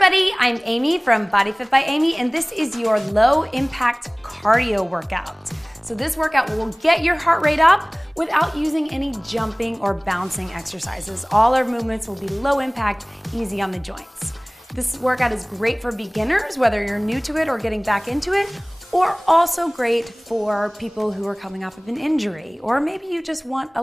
everybody, I'm Amy from Body Fit by Amy, and this is your low impact cardio workout. So this workout will get your heart rate up without using any jumping or bouncing exercises. All our movements will be low impact, easy on the joints. This workout is great for beginners, whether you're new to it or getting back into it, or also great for people who are coming off of an injury, or maybe you just want a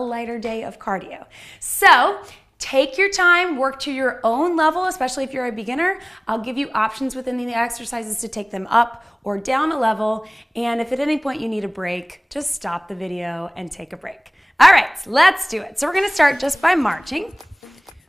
lighter day of cardio. So Take your time, work to your own level, especially if you're a beginner. I'll give you options within the exercises to take them up or down a level. And if at any point you need a break, just stop the video and take a break. All right, let's do it. So we're gonna start just by marching.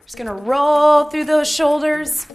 Just gonna roll through those shoulders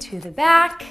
to the back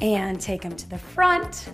and take them to the front.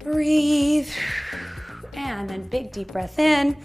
Breathe. And then big deep breath in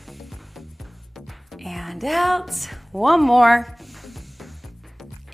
and out. One more.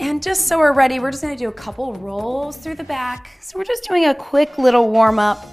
And just so we're ready, we're just gonna do a couple rolls through the back. So we're just doing a quick little warm up.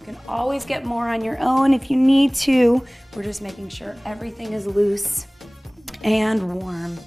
You can always get more on your own if you need to. We're just making sure everything is loose and warm.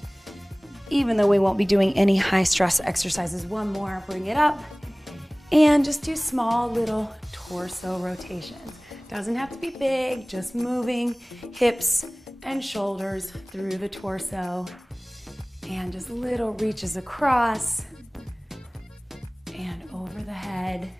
Even though we won't be doing any high stress exercises. One more, bring it up. And just do small little torso rotations. Doesn't have to be big, just moving hips and shoulders through the torso and just little reaches across and over the head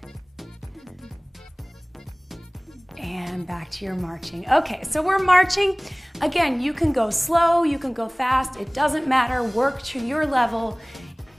and back to your marching. Okay, so we're marching. Again, you can go slow, you can go fast, it doesn't matter. Work to your level.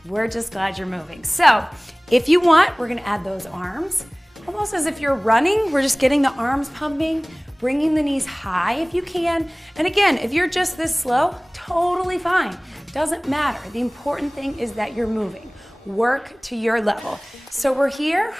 We're just glad you're moving. So if you want, we're gonna add those arms. Almost as if you're running, we're just getting the arms pumping bringing the knees high if you can. And again, if you're just this slow, totally fine. Doesn't matter. The important thing is that you're moving. Work to your level. So we're here,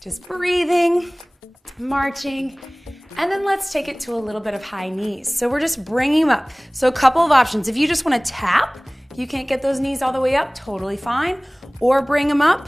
just breathing, marching, and then let's take it to a little bit of high knees. So we're just bringing them up. So a couple of options. If you just wanna tap, you can't get those knees all the way up, totally fine. Or bring them up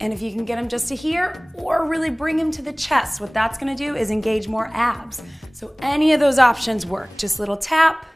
and if you can get them just to here or really bring them to the chest, what that's gonna do is engage more abs. So any of those options work. Just little tap,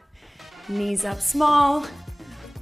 knees up small,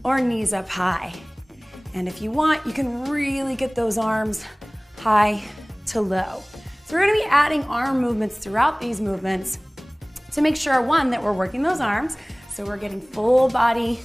or knees up high. And if you want, you can really get those arms high to low. So we're gonna be adding arm movements throughout these movements to make sure, one, that we're working those arms, so we're getting full body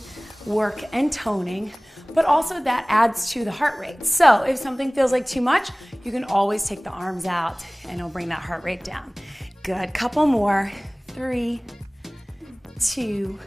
work and toning, but also that adds to the heart rate. So if something feels like too much, you can always take the arms out and it'll bring that heart rate down. Good, couple more. Three, two,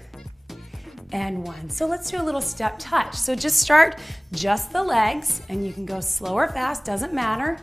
and one. So let's do a little step touch. So just start just the legs and you can go slow or fast, doesn't matter.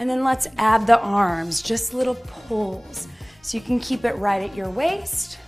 And then let's add the arms, just little pulls. So you can keep it right at your waist,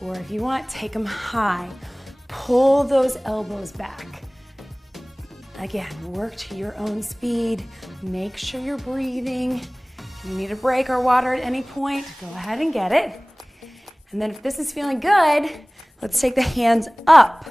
or if you want, take them high. Pull those elbows back. Again, work to your own speed. Make sure you're breathing. If you need a break or water at any point, go ahead and get it. And then if this is feeling good, let's take the hands up.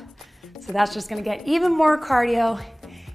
So that's just gonna get even more cardio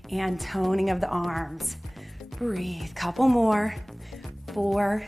and toning of the arms. Breathe, couple more. Four,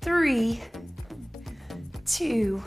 three, two,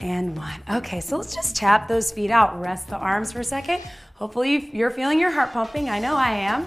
and one. Okay, so let's just tap those feet out. Rest the arms for a second. Hopefully you're feeling your heart pumping. I know I am.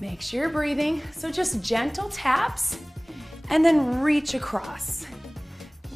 Make sure you're breathing. So just gentle taps and then reach across.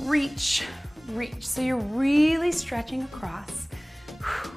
Reach, reach. So you're really stretching across.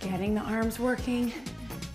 Getting the arms working.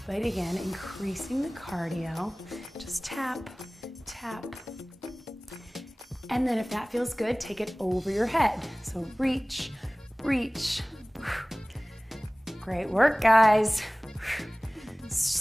But again, increasing the cardio. Just tap, tap, and then if that feels good, take it over your head. So reach, reach. Great work, guys.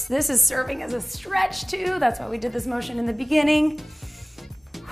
This is serving as a stretch too. That's why we did this motion in the beginning.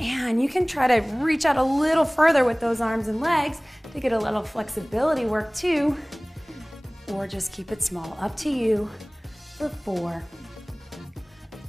And you can try to reach out a little further with those arms and legs to get a little flexibility work too. Or just keep it small, up to you for four,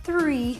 three,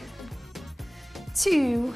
two,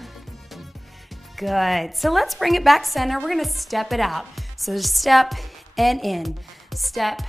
Good. So let's bring it back center. We're gonna step it out. So step and in, step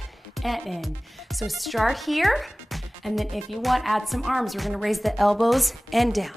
and in. So start here, and then if you want, add some arms. We're gonna raise the elbows and down,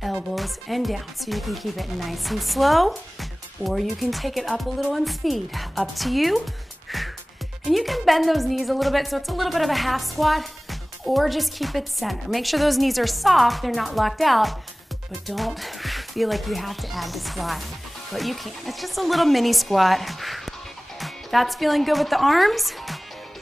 elbows and down. So you can keep it nice and slow, or you can take it up a little in speed. Up to you. And you can bend those knees a little bit so it's a little bit of a half squat or just keep it center. Make sure those knees are soft, they're not locked out, but don't feel like you have to add the squat, but you can't. It's just a little mini squat. That's feeling good with the arms.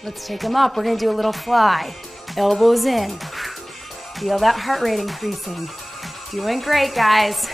Let's take them up. We're gonna do a little fly. Elbows in. Feel that heart rate increasing. Doing great, guys.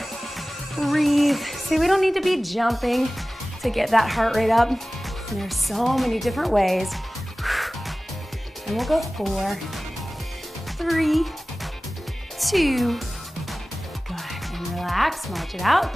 Breathe. See, we don't need to be jumping to get that heart rate up. And there's so many different ways. And we'll go four, three, two, relax, march it out.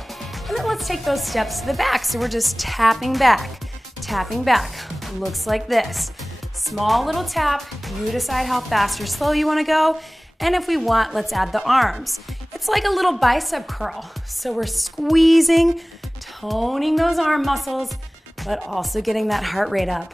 And then let's take those steps to the back. So we're just tapping back, tapping back. Looks like this. Small little tap, you decide how fast or slow you wanna go. And if we want, let's add the arms. It's like a little bicep curl. So we're squeezing, toning those arm muscles, but also getting that heart rate up.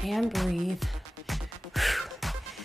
And breathe.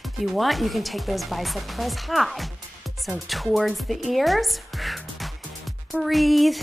If you want, you can take those bicep curls high. So towards the ears, breathe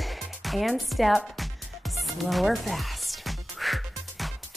and step, slower, fast.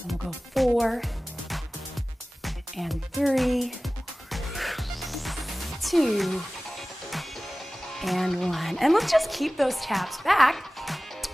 And we'll go four and three, two, and one. And let's just keep those taps back.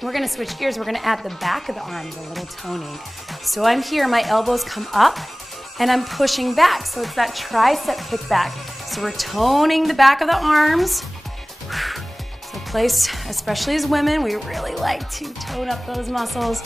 We're gonna switch gears. We're gonna add the back of the arms, a little toning. So I'm here, my elbows come up, and I'm pushing back. So it's that tricep kickback. So we're toning the back of the arms. So place, especially as women, we really like to tone up those muscles.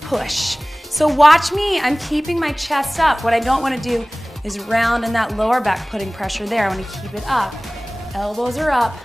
Push. So watch me, I'm keeping my chest up. What I don't wanna do is round in that lower back, putting pressure there. I wanna keep it up. Elbows are up,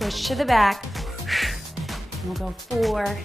push to the back. And we'll go four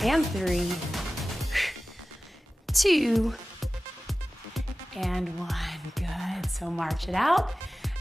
and three, two, and one. Good. So march it out.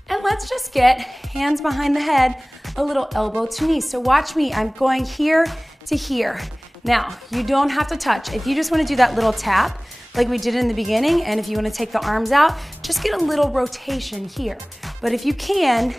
And let's just get hands behind the head, a little elbow to knee. So watch me. I'm going here to here. Now, you don't have to touch. If you just want to do that little tap, like we did in the beginning, and if you want to take the arms out, just get a little rotation here. But if you can,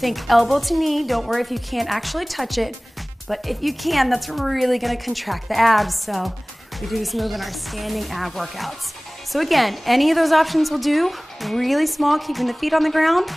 think elbow to knee. Don't worry if you can't actually touch it, but if you can, that's really gonna contract the abs. So we do this move in our standing ab workouts. So again, any of those options will do. Really small, keeping the feet on the ground,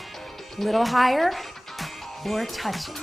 a little higher, or touching.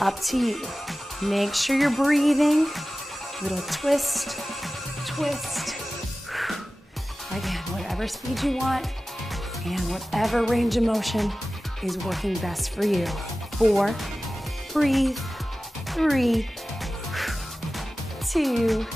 Up to you. Make sure you're breathing. Little twist, twist. Again, whatever speed you want and whatever range of motion is working best for you. Four, breathe, three, two,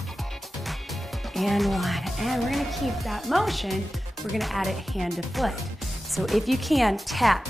and one. And we're gonna keep that motion. We're gonna add it hand to foot. So if you can, tap,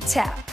tap.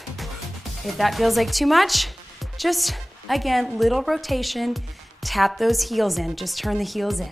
If that feels like too much, just again, little rotation, tap those heels in, just turn the heels in.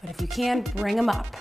But if you can, bring them up.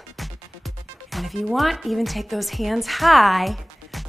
And if you want, even take those hands high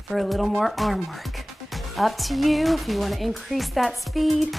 for a little more arm work. Up to you if you wanna increase that speed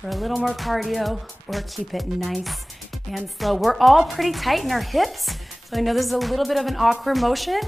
for a little more cardio or keep it nice and slow. We're all pretty tight in our hips, so I know this is a little bit of an awkward motion.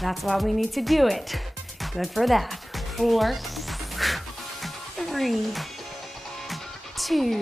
That's why we need to do it. Good for that. Four, three, two,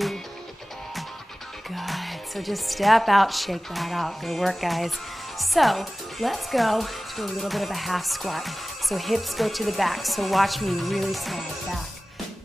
good. So just step out, shake that out. Good work, guys. So let's go to a little bit of a half squat. So hips go to the back. So watch me really small back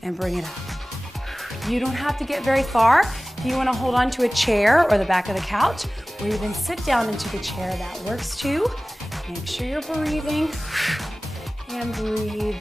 and bring it up. You don't have to get very far. If you wanna hold on to a chair or the back of the couch, or even sit down into the chair, that works too. Make sure you're breathing and breathe.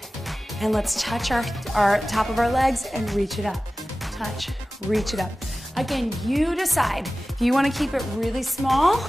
And let's touch our, our top of our legs and reach it up. Touch, reach it up. Again, you decide if you wanna keep it really small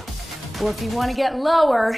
or if you wanna get lower,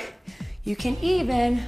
you can even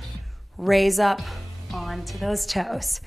raise up onto those toes.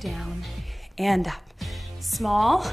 Down and up. Small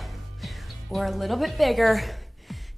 or a little bit bigger,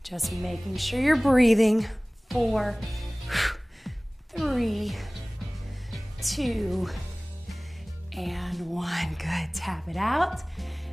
just making sure you're breathing. Four, three, two, and one. Good, tap it out.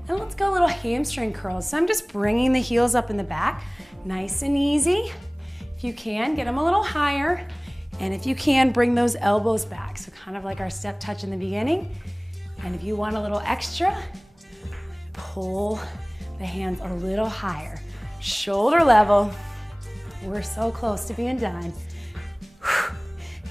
And let's go a little hamstring curls. So I'm just bringing the heels up in the back, nice and easy. If you can, get them a little higher. And if you can, bring those elbows back. So kind of like our step touch in the beginning. And if you want a little extra, pull the hands a little higher. Shoulder level. We're so close to being done.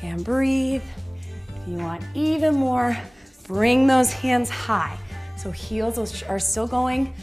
And breathe. If you want even more, bring those hands high. So heels are still going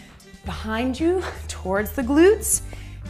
behind you towards the glutes.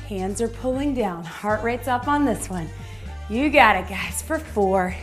Hands are pulling down. Heart rate's up on this one. You got it, guys, for four,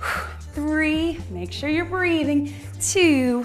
three, make sure you're breathing, two,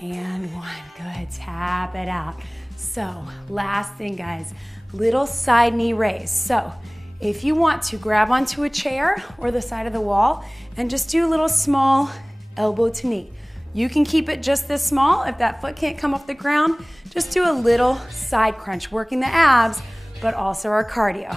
and one. Good, tap it out. So last thing, guys, little side knee raise. So if you want to grab onto a chair or the side of the wall and just do a little small elbow to knee. You can keep it just this small. If that foot can't come off the ground, just do a little side crunch, working the abs, but also our cardio.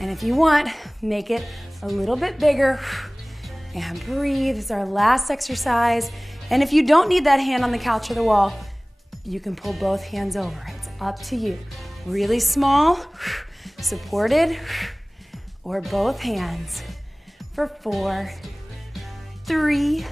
And if you want, make it a little bit bigger and breathe. This is our last exercise. And if you don't need that hand on the couch or the wall, you can pull both hands over. It's up to you. Really small, supported, or both hands for four, three,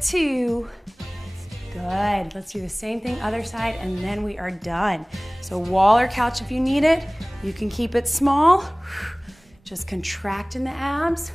two, good. Let's do the same thing other side and then we are done. So wall or couch if you need it. You can keep it small, just contract in the abs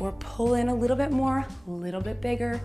or pull in a little bit more, a little bit bigger.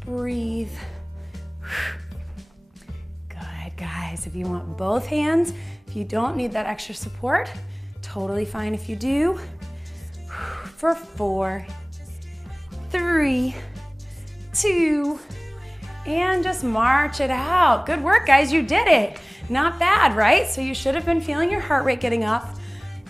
Breathe. Good, guys. If you want both hands, if you don't need that extra support, totally fine if you do. For four, three, two, and just march it out. Good work, guys. You did it. Not bad, right? So you should have been feeling your heart rate getting up.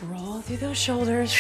Roll through those shoulders.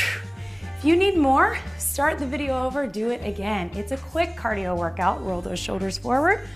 If you need more, start the video over, do it again. It's a quick cardio workout. Roll those shoulders forward.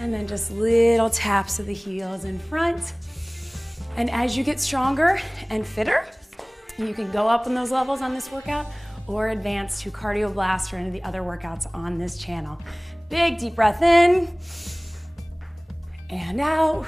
And then just little taps of the heels in front. And as you get stronger and fitter, you can go up in those levels on this workout or advance to Cardio Blast or any of the other workouts on this channel. Big deep breath in and out.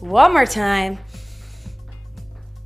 One more time.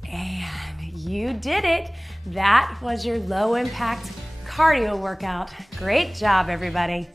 And you did it. That was your low impact cardio workout. Great job, everybody.